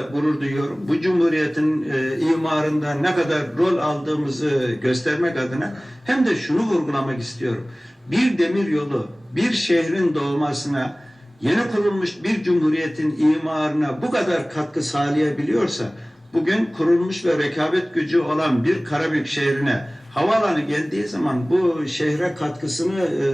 gurur duyuyorum. Bu cumhuriyetin e, imarında ne kadar rol aldığımızı göstermek adına hem de şunu vurgulamak istiyorum. Bir demir yolu, bir şehrin doğmasına, yeni kurulmuş bir cumhuriyetin imarına bu kadar katkı sağlayabiliyorsa, bugün kurulmuş ve rekabet gücü olan bir Karabük şehrine havaalanı geldiği zaman bu şehre katkısını e,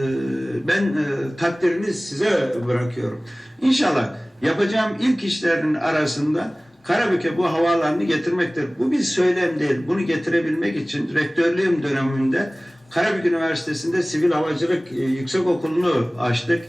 ben e, takdirini size bırakıyorum. İnşallah yapacağım ilk işlerin arasında Karabük'e bu havaalanını getirmektir. Bu bir söylem değil. Bunu getirebilmek için rektörlüğüm döneminde Karabük Üniversitesi'nde Sivil Havacılık e, Yüksek Okulu'nu açtık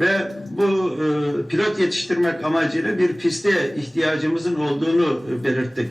ve bu e, pilot yetiştirmek amacıyla bir piste ihtiyacımızın olduğunu e, belirttik.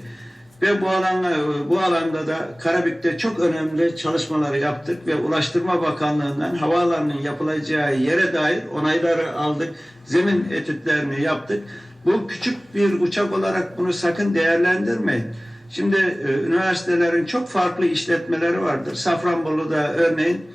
Ve bu alanla bu alanda da Karabük'te çok önemli çalışmaları yaptık ve Ulaştırma Bakanlığı'ndan havaalanının yapılacağı yere dair onayları aldık. Zemin etütlerini yaptık. Bu küçük bir uçak olarak bunu sakın değerlendirmeyin. Şimdi e, üniversitelerin çok farklı işletmeleri vardır. Safranbolu'da örneğin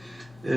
e,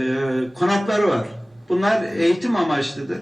konakları var. Bunlar eğitim amaçlıdır.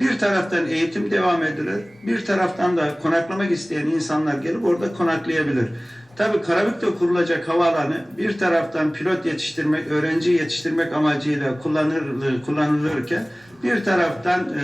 Bir taraftan eğitim devam edilir, bir taraftan da konaklamak isteyen insanlar gelip orada konaklayabilir. Tabii Karabük'te kurulacak havaalanı bir taraftan pilot yetiştirmek, öğrenci yetiştirmek amacıyla kullanır, kullanılırken bir taraftan e,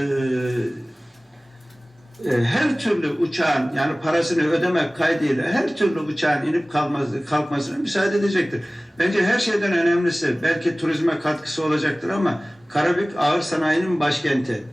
e, her türlü uçağın yani parasını ödemek kaydıyla her türlü uçağın inip kalması, kalkmasına müsaade edecektir. Bence her şeyden önemlisi belki turizme katkısı olacaktır ama Karabük ağır sanayinin başkenti.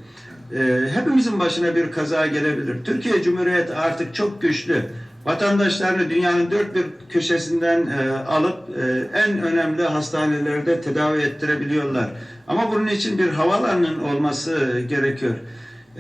Ee, hepimizin başına bir kaza gelebilir. Türkiye Cumhuriyeti artık çok güçlü. Vatandaşlarını dünyanın dört bir köşesinden e, alıp e, en önemli hastanelerde tedavi ettirebiliyorlar. Ama bunun için bir havaalanının olması gerekiyor.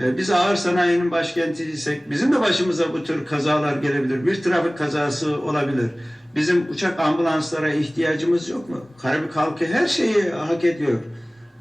E, biz ağır sanayinin başkentiysek bizim de başımıza bu tür kazalar gelebilir. Bir trafik kazası olabilir. Bizim uçak ambulanslara ihtiyacımız yok mu? Karabük halkı her şeyi hak ediyor.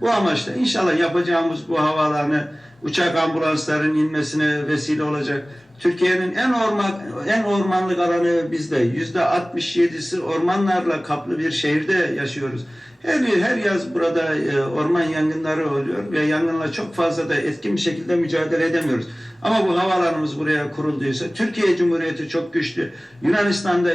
Bu amaçla inşallah yapacağımız bu havaalanı uçak ambulansların inmesine vesile olacak. Türkiye'nin en orman en ormanlık alanı bizde. Yüzde 67'si ormanlarla kaplı bir şehirde yaşıyoruz. Her her yaz burada e, orman yangınları oluyor ve yangınla çok fazla da etkin bir şekilde mücadele edemiyoruz. Ama bu havaalanımız buraya kurulduysa Türkiye Cumhuriyeti çok güçlü. Yunanistan'da,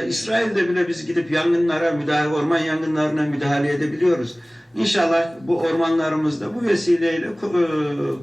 İsrail'de bile biz gidip yangınlara müdahale, orman yangınlarına müdahale edebiliyoruz. İnşallah bu ormanlarımızda bu vesileyle e,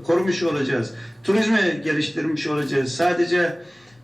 korumuş olacağız. Turizmi geliştirmiş olacağız. Sadece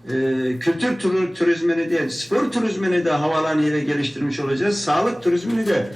e, kültür turizmini değil, spor turizmini de havalanı ile geliştirmiş olacağız. Sağlık turizmini de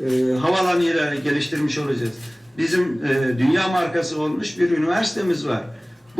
e, havalanı ile geliştirmiş olacağız. Bizim e, dünya markası olmuş bir üniversitemiz var.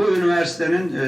Bu üniversitenin e,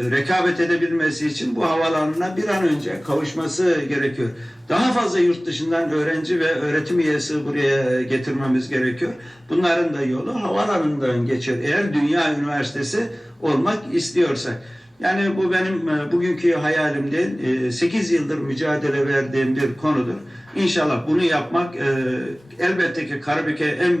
rekabet edebilmesi için bu havalanına bir an önce kavuşması gerekiyor. Daha fazla yurt dışından öğrenci ve öğretim üyesi buraya getirmemiz gerekiyor. Bunların da yolu havalanından geçiyor. Eğer dünya üniversitesi olmak istiyorsak. Yani bu benim e, bugünkü hayalim değil. E, 8 yıldır mücadele verdiğim bir konudur. İnşallah bunu yapmak e, elbette ki Karabük'e en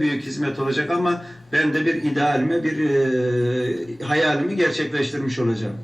büyük hizmet olacak ama ben de bir idealimi, bir e, hayalimi gerçekleştirmiş olacağım.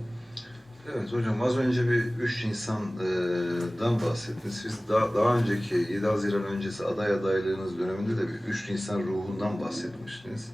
Evet hocam az önce bir 3 Nisan'dan bahsettiniz. Siz daha, daha önceki 7 Haziran öncesi aday adaylığınız döneminde de bir 3 Nisan ruhundan bahsetmiştiniz.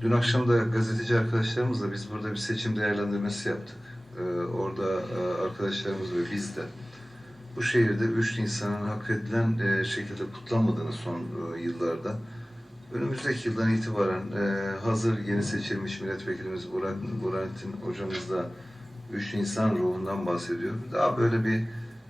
Dün akşam da gazeteci arkadaşlarımızla biz burada bir seçim değerlendirmesi yaptık. Ee, orada e, arkadaşlarımız ve biz de bu şehirde 3 Nisan'ın hak edilen e, şekilde kutlanmadığını son e, yıllarda önümüzdeki yıldan itibaren e, hazır yeni seçilmiş milletvekilimiz Burak, Burhanettin hocamız da 3 Nisan ruhundan bahsediyor. Daha böyle bir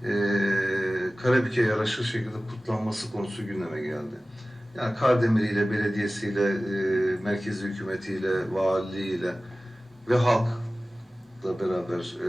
e, Karabük'e yaraşır şekilde kutlanması konusu gündeme geldi. Yani Kardemir ile, belediyesiyle, e, merkezi hükümetiyle, valiliğiyle ve halkla beraber e,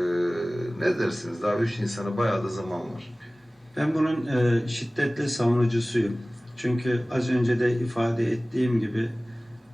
ne dersiniz? Daha 3 Nisan'a bayağı da zaman var. Ben bunun e, şiddetli savunucusuyum. Çünkü az önce de ifade ettiğim gibi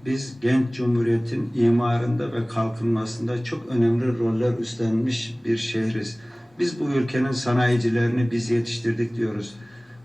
biz genç cumhuriyetin imarında ve kalkınmasında çok önemli roller üstlenmiş bir şehriz. Biz bu ülkenin sanayicilerini biz yetiştirdik diyoruz.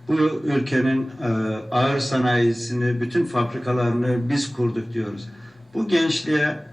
Bu ülkenin e, ağır sanayisini, bütün fabrikalarını biz kurduk diyoruz. Bu gençliğe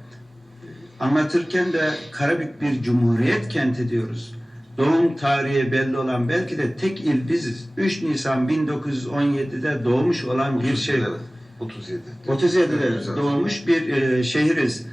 anlatırken de Karabük bir cumhuriyet kenti diyoruz. Doğum tarihi belli olan belki de tek il biziz. 3 Nisan 1917'de doğmuş olan bir şey. Evet, 37. 37'de Evet, güzel. doğmuş bir e, şehiriz.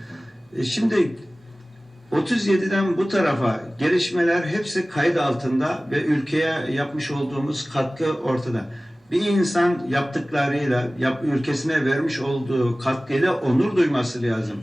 E, şimdi 37'den bu tarafa gelişmeler hepsi kayıt altında ve ülkeye yapmış olduğumuz katkı ortada. Bir insan yaptıklarıyla, yap, ülkesine vermiş olduğu katkıyla onur duyması lazım.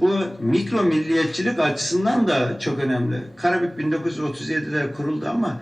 Bu mikro milliyetçilik açısından da çok önemli. Karabük 1937'de kuruldu ama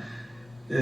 e,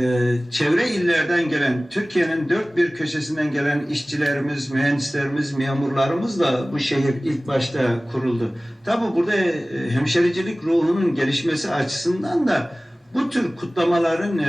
çevre illerden gelen, Türkiye'nin dört bir köşesinden gelen işçilerimiz, mühendislerimiz, memurlarımız da bu şehir ilk başta kuruldu. Tabi burada e, hemşericilik ruhunun gelişmesi açısından da bu tür kutlamaların e,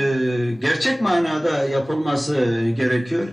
gerçek manada yapılması gerekiyor.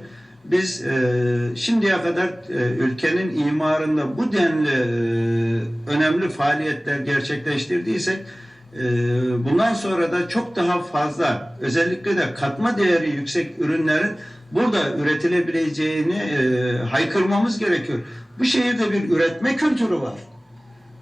Biz e, şimdiye kadar e, ülkenin imarında bu denli e, önemli faaliyetler gerçekleştirdiysek e, bundan sonra da çok daha fazla özellikle de katma değeri yüksek ürünlerin burada üretilebileceğini e, haykırmamız gerekiyor. Bu şehirde bir üretme kültürü var.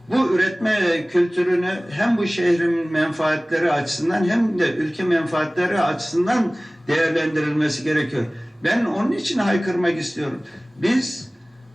Bu üretme kültürünü hem bu şehrin menfaatleri açısından hem de ülke menfaatleri açısından değerlendirilmesi gerekiyor. Ben onun için haykırmak istiyorum. Biz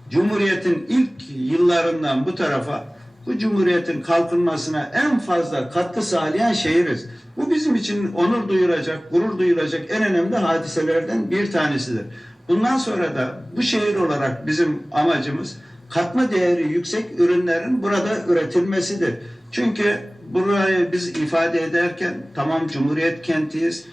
Cumhuriyet'in ilk yıllarından bu tarafa bu Cumhuriyet'in kalkınmasına en fazla katkı sağlayan şehiriz. Bu bizim için onur duyuracak, gurur duyuracak en önemli hadiselerden bir tanesidir. Bundan sonra da bu şehir olarak bizim amacımız katma değeri yüksek ürünlerin burada üretilmesidir. Çünkü burayı biz ifade ederken tamam Cumhuriyet kentiyiz,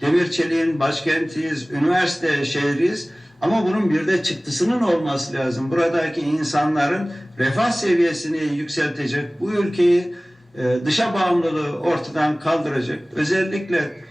demir çeliğin başkentiyiz, üniversite şehriyiz ama bunun bir de çıktısının olması lazım. Buradaki insanların refah seviyesini yükseltecek, bu ülkeyi e, dışa bağımlılığı ortadan kaldıracak. Özellikle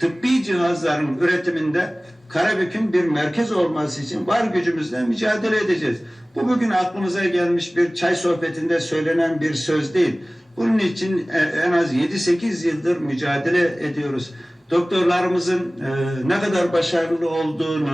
tıbbi cihazların üretiminde Karabük'ün bir merkez olması için var gücümüzle mücadele edeceğiz. Bu bugün aklımıza gelmiş bir çay sohbetinde söylenen bir söz değil. Bunun için e, en az 7-8 yıldır mücadele ediyoruz. Doktorlarımızın e, ne kadar başarılı olduğunu,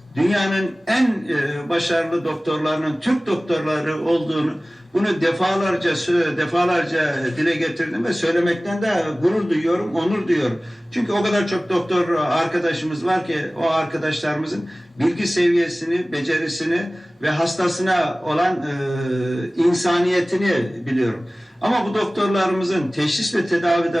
dünyanın en e, başarılı doktorlarının Türk doktorları olduğunu bunu defalarca defalarca dile getirdim ve söylemekten de gurur duyuyorum, onur duyuyorum. Çünkü o kadar çok doktor arkadaşımız var ki o arkadaşlarımızın bilgi seviyesini, becerisini ve hastasına olan e, insaniyetini biliyorum. Ama bu doktorlarımızın teşhis ve tedavide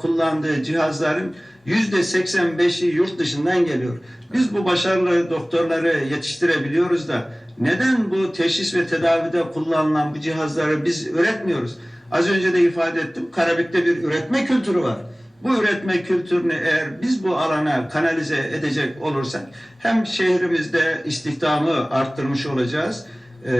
kullandığı cihazların yüzde 85'i yurt dışından geliyor. Biz bu başarılı doktorları yetiştirebiliyoruz da neden bu teşhis ve tedavide kullanılan bu cihazları biz üretmiyoruz? Az önce de ifade ettim. Karabük'te bir üretme kültürü var. Bu üretme kültürünü eğer biz bu alana kanalize edecek olursak hem şehrimizde istihdamı arttırmış olacağız, e,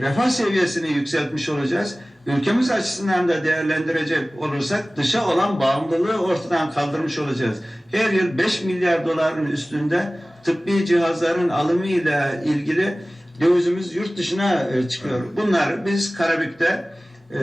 refah seviyesini yükseltmiş olacağız. Ülkemiz açısından da değerlendirecek olursak dışa olan bağımlılığı ortadan kaldırmış olacağız. Her yıl 5 milyar doların üstünde tıbbi cihazların alımıyla ilgili dövizimiz yurt dışına e, çıkıyor. Bunlar biz Karabük'te e,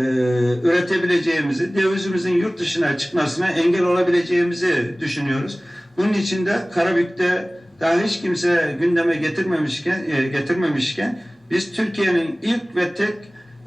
üretebileceğimizi, dövizimizin yurt dışına çıkmasına engel olabileceğimizi düşünüyoruz. Bunun için de Karabük'te daha hiç kimse gündeme getirmemişken, e, getirmemişken biz Türkiye'nin ilk ve tek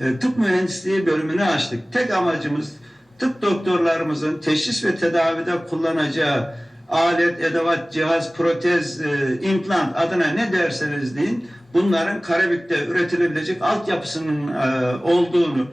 e, tıp mühendisliği bölümünü açtık. Tek amacımız tıp doktorlarımızın teşhis ve tedavide kullanacağı alet, edevat, cihaz, protez, e, implant adına ne derseniz deyin bunların Karabük'te üretilebilecek altyapısının e, olduğunu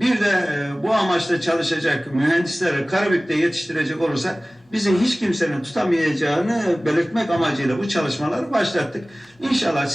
bir de e, bu amaçla çalışacak mühendisleri Karabük'te yetiştirecek olursak bizi hiç kimsenin tutamayacağını belirtmek amacıyla bu çalışmaları başlattık. İnşallah